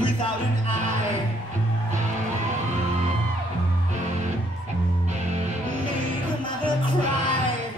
without an eye. Made a mother cry.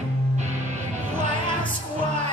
Why ask why?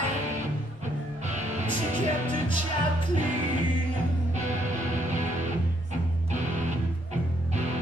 She kept her child clean.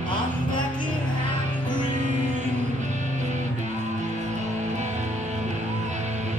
I'm black and I'm Green,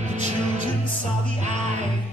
the children saw the eye.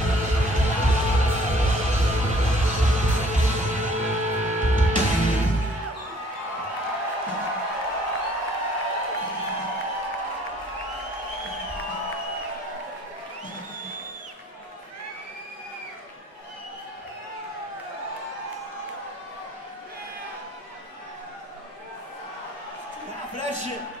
Bless you.